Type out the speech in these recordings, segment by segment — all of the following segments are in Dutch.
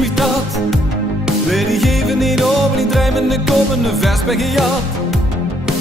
mich dat. Weet niet over die draai met de komende vers bij gejat.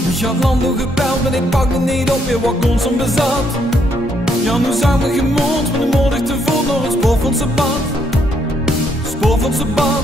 Ik had landen gepeld, maar ik pak pakte niet op weer wat constant bezat. Ja, nu zijn we gemoord, met de moedig te voet nog een spoor van zijn pad Spoor van zijn pad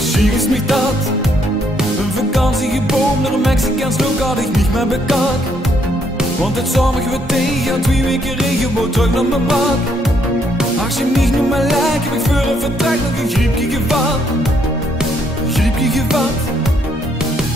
Zie is mich dat. Een vakantie geboomd door een Mexicaans look had ik niet meer bekakt. Want het zomer we tegen, twee weken regen, terug naar mijn pad. Als je mich nu maar lijkt, heb ik voor een vertrek nog een griepje gevat. Griepje gevat.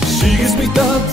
Schier is mich dat.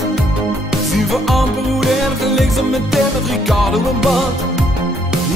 Zien we amper hoe de links en meteen met Ricardo en bad.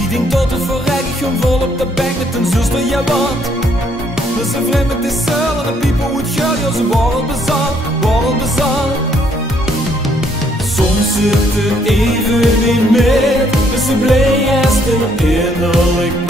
Ik denk tot het voorrijk, ik ga vol op de bank met een zus van jij wat. Dat ze vreemd met die cel en de people moet geld, ja ze waren bezat, waren bezat. Soms zit het even niet meer, dus ze blij is er innerlijk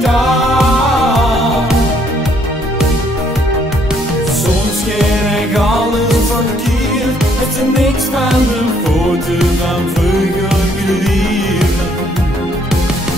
daar. Soms ken ik alles verkeerd, het is niks van de foto van vroeger geleerd.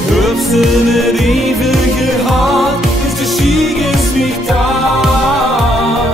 Hupsten het eeuwige hart, dus de chic is niet daar.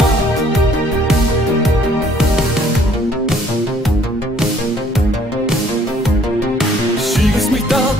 Chic is mich dat.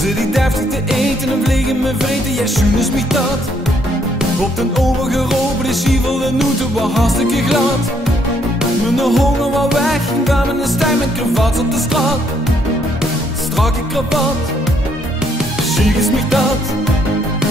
Zit ik deftig te eten en vliegen me vreten, ja, schoen is mich dat. Op den ogen geropen, de de noeten was hartstikke glad. Mijn honger was weg, kwam in een stijl met kravat op de straat. Strakke kravat, chic is mich dat.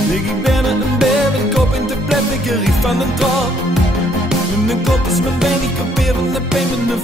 Lig ik binnen een met kop in de plek, ik rief van een trap. Mijn kop is mijn been, ik probeer van de pijn met mijn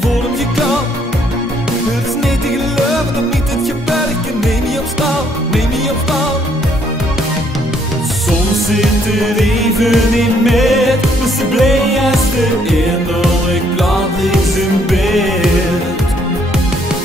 zit het even niet meer, dus de blijste innerlijk plat links in bed.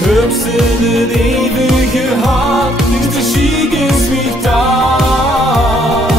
Hupsen het eeuwige hart, links de chic is mich daar.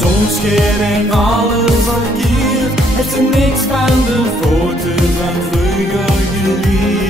Soms ken ik alles verkeerd, het is niks van de foto van vroeger geleerd.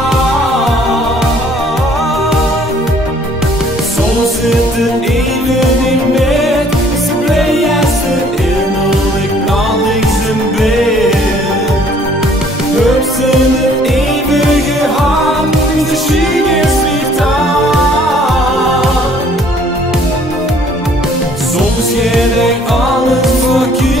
Soms ken ik alles verkeerd, heeft